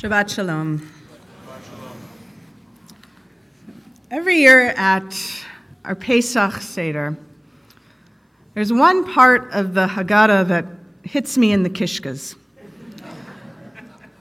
Shabbat Shalom. Every year at our Pesach Seder, there's one part of the Haggadah that hits me in the kishkas.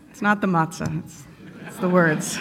It's not the matzah, it's, it's the words.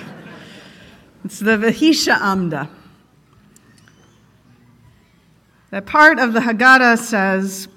It's the Vehi She'amda. That part of the Haggadah says,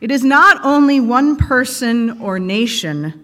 It is not only one person or nation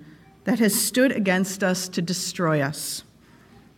that has stood against us to destroy us,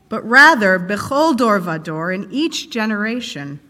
but rather, Bechol Dor Vador, in each generation,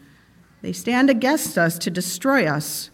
they stand against us to destroy us.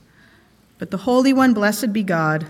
But the Holy One, blessed be God,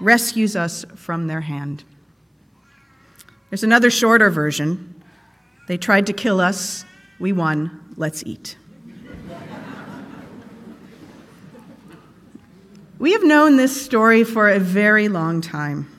rescues us from their hand. There's another shorter version. They tried to kill us, we won, let's eat. we have known this story for a very long time.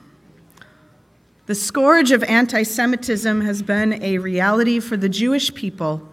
The scourge of anti Semitism has been a reality for the Jewish people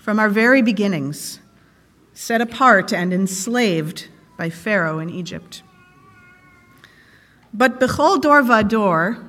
from our very beginnings, set apart and enslaved by Pharaoh in Egypt. But Bechol Dor Vador,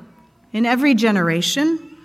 in every generation,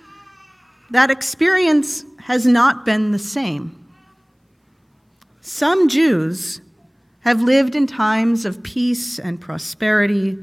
that experience has not been the same. Some Jews have lived in times of peace and prosperity,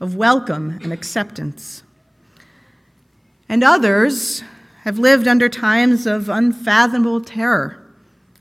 of welcome and acceptance. And others have lived under times of unfathomable terror,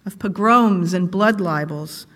of pogroms and blood libels,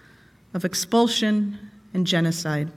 of expulsion and genocide.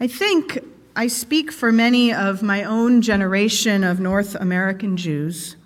I think I speak for many of my own generation of North American Jews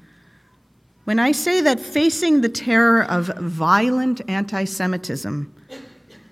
when I say that facing the terror of violent anti Semitism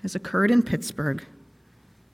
has occurred in Pittsburgh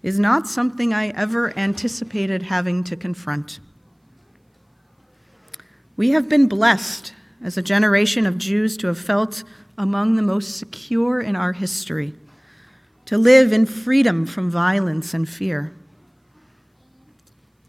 is not something I ever anticipated having to confront. We have been blessed as a generation of Jews to have felt among the most secure in our history, to live in freedom from violence and fear.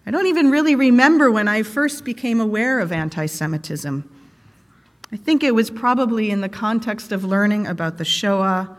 I don't even really remember when I first became aware of anti Semitism. I think it was probably in the context of learning about the Shoah,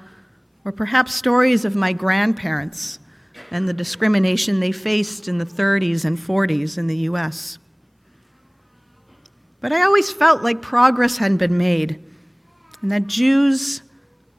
or perhaps stories of my grandparents and the discrimination they faced in the 30s and 40s in the US. But I always felt like progress hadn't been made, and that Jews,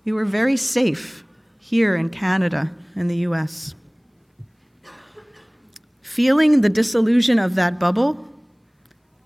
we were very safe here in Canada and the US. Feeling the disillusion of that bubble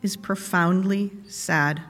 is profoundly sad.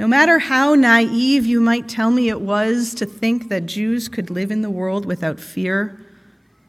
No matter how naive you might tell me it was to think that Jews could live in the world without fear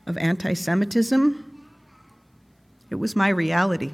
of anti Semitism, it was my reality.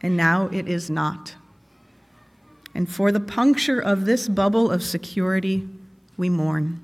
And now it is not. And for the puncture of this bubble of security, we mourn.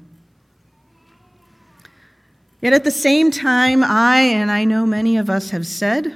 Yet at the same time, I, and I know many of us have said,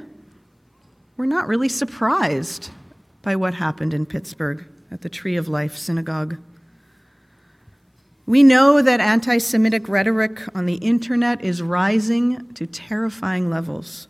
we're not really surprised by what happened in Pittsburgh at the Tree of Life Synagogue. We know that anti Semitic rhetoric on the internet is rising to terrifying levels.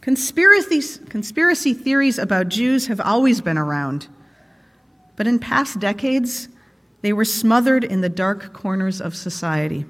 Conspiracy, conspiracy theories about Jews have always been around, but in past decades, they were smothered in the dark corners of society.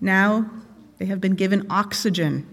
Now, they have been given oxygen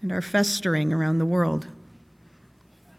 and are festering around the world.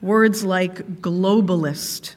Words like globalist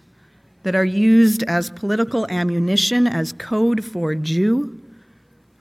that are used as political ammunition, as code for Jew,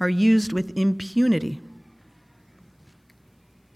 are used with impunity.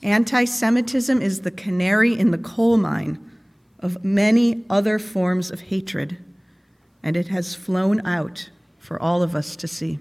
Anti Semitism is the canary in the coal mine of many other forms of hatred, and it has flown out for all of us to see.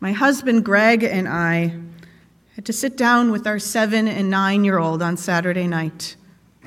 My husband Greg and I had to sit down with our seven and nine year old on Saturday night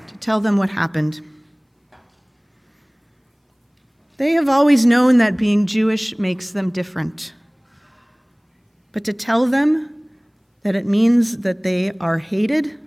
to tell them what happened. They have always known that being Jewish makes them different. But to tell them that it means that they are hated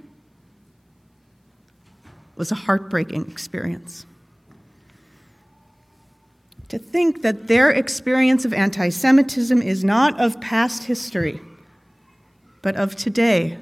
was a heartbreaking experience. To think that their experience of anti Semitism is not of past history but of today.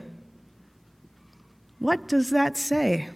What does that say?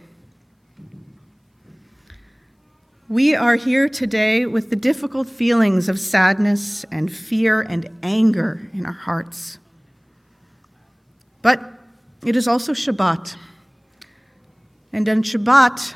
We are here today with the difficult feelings of sadness and fear and anger in our hearts. But it is also Shabbat. And on Shabbat,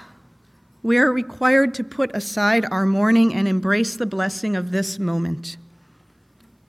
we are required to put aside our mourning and embrace the blessing of this moment,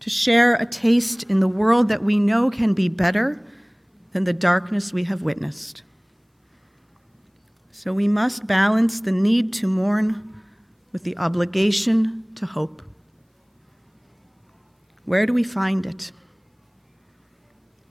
to share a taste in the world that we know can be better than the darkness we have witnessed. So we must balance the need to mourn with the obligation to hope. Where do we find it?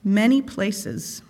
Many places.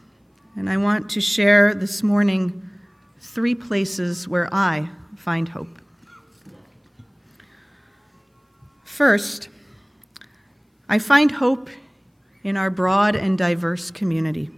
And I want to share this morning three places where I find hope. First, I find hope in our broad and diverse community.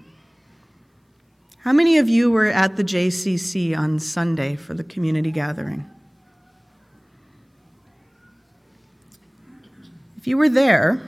How many of you were at the JCC on Sunday for the community gathering? If you were there,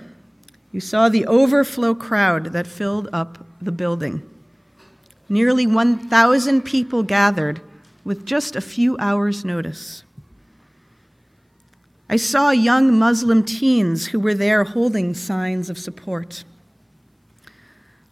you saw the overflow crowd that filled up the building. Nearly 1,000 people gathered with just a few hours' notice. I saw young Muslim teens who were there holding signs of support.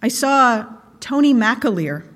I saw Tony McAleer,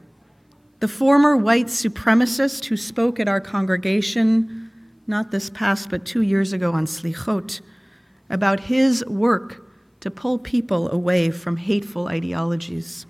the former white supremacist who spoke at our congregation, not this past, but two years ago on Slichot, about his work to pull people away from hateful ideologies.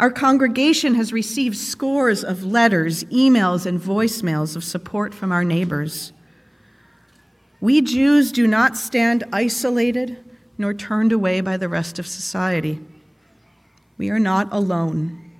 Our congregation has received scores of letters, emails, and voicemails of support from our neighbors. We Jews do not stand isolated nor turned away by the rest of society. We are not alone,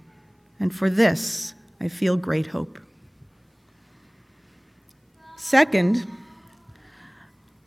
and for this I feel great hope. Second,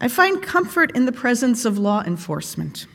I find comfort in the presence of law enforcement.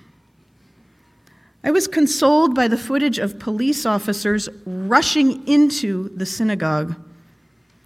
I was consoled by the footage of police officers rushing into the synagogue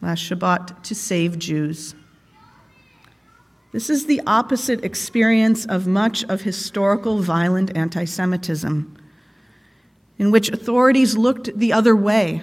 last Shabbat to save Jews. This is the opposite experience of much of historical violent anti Semitism, in which authorities looked the other way,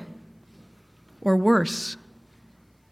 or worse,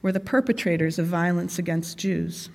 were the perpetrators of violence against Jews.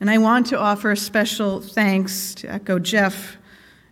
And I want to offer special thanks to echo Jeff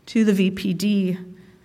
to the VPD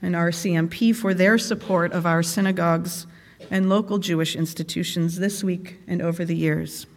and RCMP for their support of our synagogues and local Jewish institutions this week and over the years.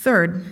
Third,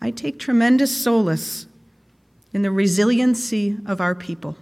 I take tremendous solace in the resiliency of our people.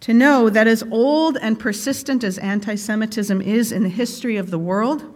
To know that as old and persistent as anti Semitism is in the history of the world,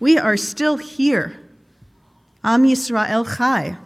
we are still here Am Yisrael Chai.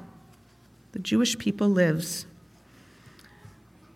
The Jewish people lives.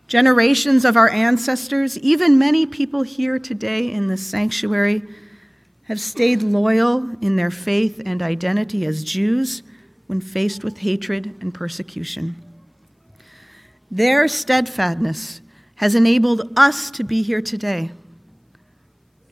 Generations of our ancestors, even many people here today in this sanctuary, have stayed loyal in their faith and identity as Jews when faced with hatred and persecution. Their steadfastness has enabled us to be here today.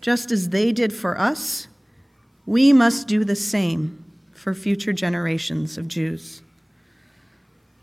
Just as they did for us, we must do the same for future generations of Jews.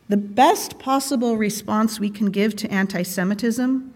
The best possible response we can give to anti Semitism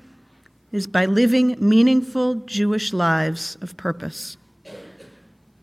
is by living meaningful Jewish lives of purpose.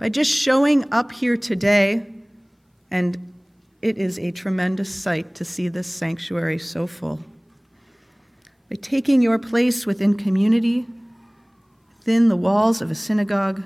By just showing up here today, and it is a tremendous sight to see this sanctuary so full. By taking your place within community, within the walls of a synagogue,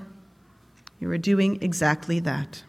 you are doing exactly that.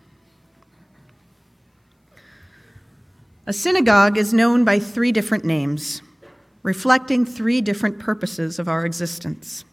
A synagogue is known by three different names, reflecting three different purposes of our existence.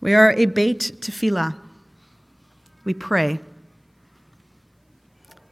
We are a Beit Tefillah. We pray.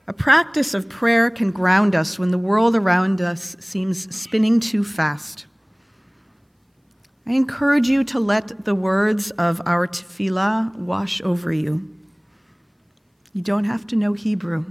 A practice of prayer can ground us when the world around us seems spinning too fast. I encourage you to let the words of our tefillah wash over you. You don't have to know Hebrew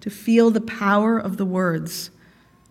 to feel the power of the words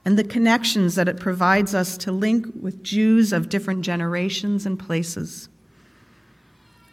and the connections that it provides us to link with Jews of different generations and places.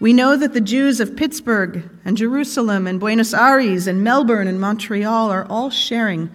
We know that the Jews of Pittsburgh and Jerusalem and Buenos Aires and Melbourne and Montreal are all sharing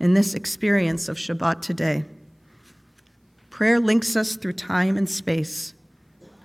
in this experience of Shabbat today. Prayer links us through time and space,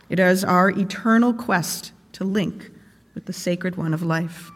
It is our eternal quest to link with the sacred one of life.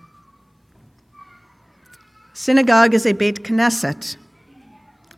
Synagogue is a Beit Knesset,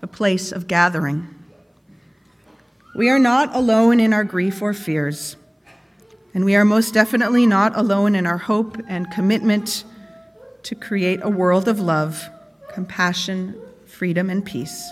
a place of gathering. We are not alone in our grief or fears, and we are most definitely not alone in our hope and commitment to create a world of love, compassion, freedom, and peace.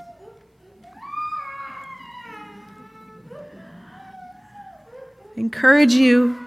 encourage you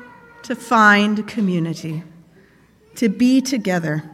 to find community, to be together.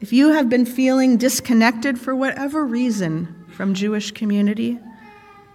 If you have been feeling disconnected for whatever reason from Jewish community,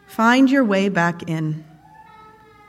find your way back in.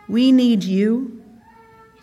We need you,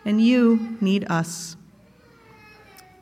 and you need us.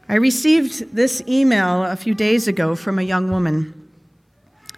I received this email a few days ago from a young woman.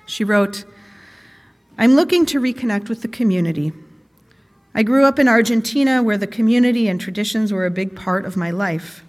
She wrote, I'm looking to reconnect with the community. I grew up in Argentina where the community and traditions were a big part of my life.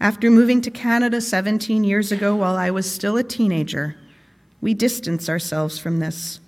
After moving to Canada 17 years ago while I was still a teenager, we distanced ourselves from this.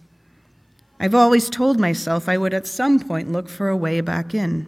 I've always told myself I would at some point look for a way back in.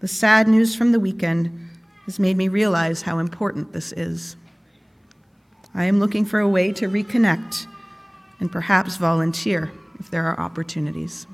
The sad news from the weekend has made me realize how important this is. I am looking for a way to reconnect and perhaps volunteer if there are opportunities.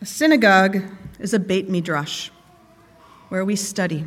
A synagogue is a Beit Midrash, where we study.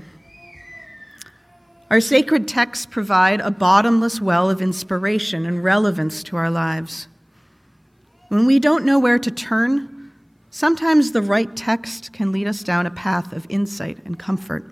Our sacred texts provide a bottomless well of inspiration and relevance to our lives. When we don't know where to turn, sometimes the right text can lead us down a path of insight and comfort.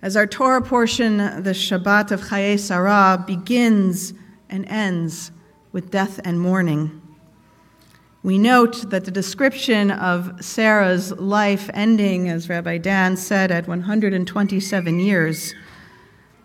As our Torah portion, the Shabbat of Chayei Sarah, begins and ends with death and mourning, we note that the description of Sarah's life ending, as Rabbi Dan said, at 127 years,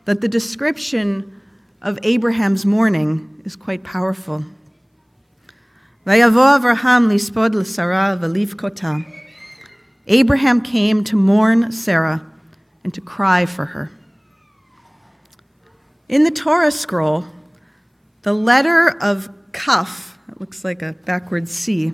that the description of Abraham's mourning is quite powerful. Abraham came to mourn Sarah and to cry for her. In the Torah scroll, the letter of Kaf it looks like a backward C.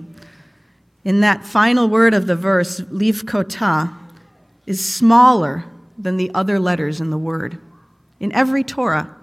In that final word of the verse, kota, is smaller than the other letters in the word. In every Torah,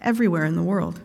everywhere in the world.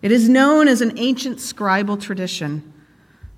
It is known as an ancient scribal tradition,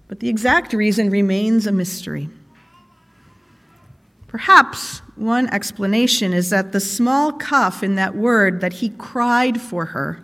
but the exact reason remains a mystery. Perhaps one explanation is that the small kaf in that word that he cried for her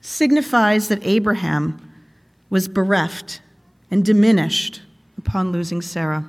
signifies that Abraham was bereft and diminished upon losing Sarah.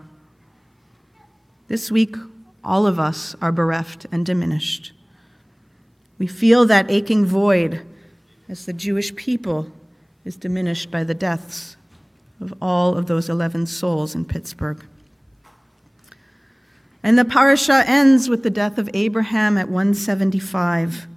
This week, all of us are bereft and diminished. We feel that aching void as the Jewish people is diminished by the deaths of all of those 11 souls in Pittsburgh. And the parasha ends with the death of Abraham at 175.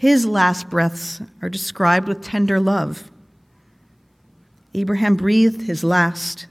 His last breaths are described with tender love. Abraham breathed his last,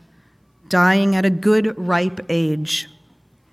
dying at a good, ripe age,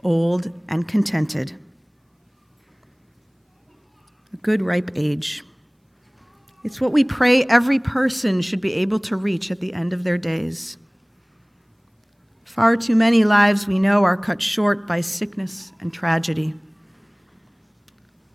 old and contented. A good, ripe age. It's what we pray every person should be able to reach at the end of their days. Far too many lives we know are cut short by sickness and tragedy.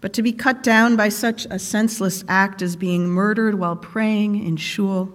But to be cut down by such a senseless act as being murdered while praying in shul,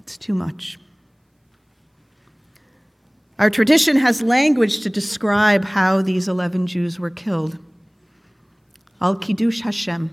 it's too much. Our tradition has language to describe how these 11 Jews were killed. Al Kiddush Hashem,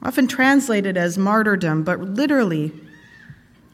often translated as martyrdom, but literally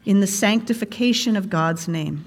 in the sanctification of God's name.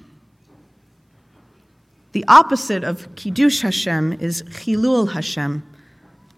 The opposite of Kiddush Hashem is Chilul Hashem,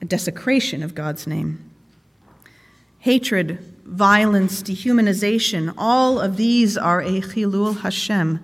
a desecration of God's name. Hatred, violence, dehumanization, all of these are a Chilul Hashem.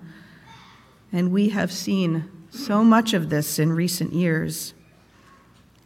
And we have seen so much of this in recent years.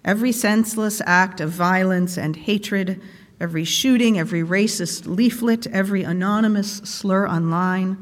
Every senseless act of violence and hatred, every shooting, every racist leaflet, every anonymous slur online,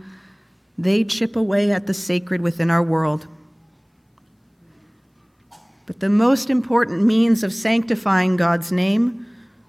they chip away at the sacred within our world. But the most important means of sanctifying God's name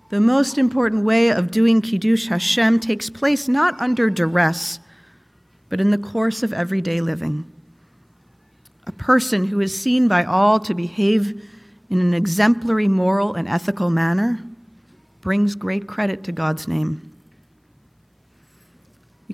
the most important way of doing Kiddush Hashem takes place not under duress, but in the course of everyday living. A person who is seen by all to behave in an exemplary moral and ethical manner brings great credit to God's name.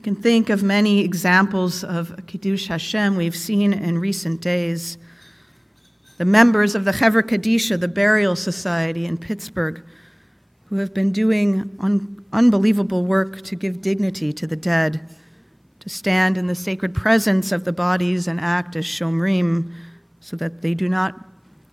Can think of many examples of Kiddush Hashem we've seen in recent days. The members of the Chevra Kadisha, the Burial Society in Pittsburgh, who have been doing un- unbelievable work to give dignity to the dead, to stand in the sacred presence of the bodies and act as shomrim so that they do not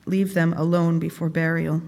leave them alone before burial.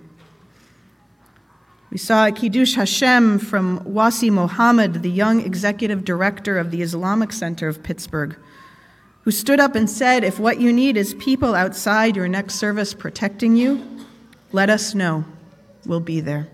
We saw Kiddush Hashem from Wasi Mohammed, the young executive director of the Islamic Center of Pittsburgh, who stood up and said, If what you need is people outside your next service protecting you, let us know. We'll be there.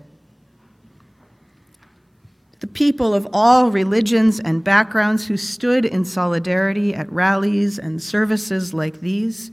The people of all religions and backgrounds who stood in solidarity at rallies and services like these,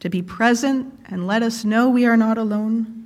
to be present and let us know we are not alone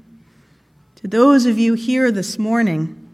to those of you here this morning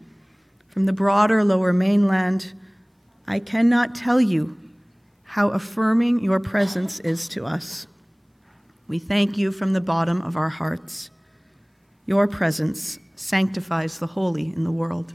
from the broader lower mainland, I cannot tell you how affirming your presence is to us. We thank you from the bottom of our hearts. Your presence sanctifies the holy in the world.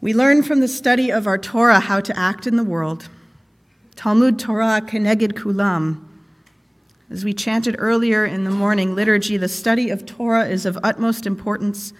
We learn from the study of our Torah how to act in the world. Talmud Torah Keneged Kulam as we chanted earlier in the morning liturgy, the study of Torah is of utmost importance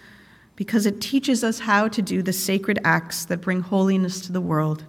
because it teaches us how to do the sacred acts that bring holiness to the world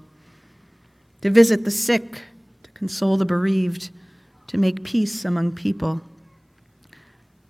to visit the sick, to console the bereaved, to make peace among people.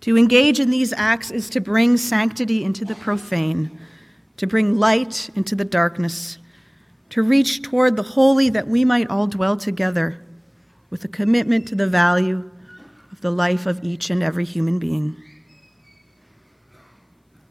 To engage in these acts is to bring sanctity into the profane, to bring light into the darkness, to reach toward the holy that we might all dwell together with a commitment to the value the life of each and every human being.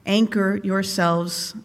Anchor yourselves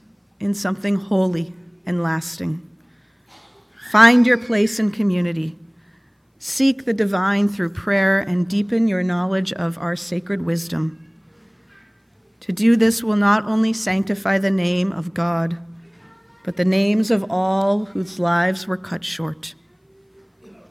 in something holy and lasting. Find your place in community. Seek the divine through prayer and deepen your knowledge of our sacred wisdom. To do this will not only sanctify the name of God, but the names of all whose lives were cut short.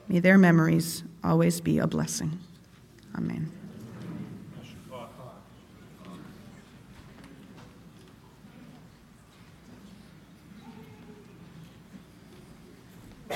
May their memories always be a blessing. Amen.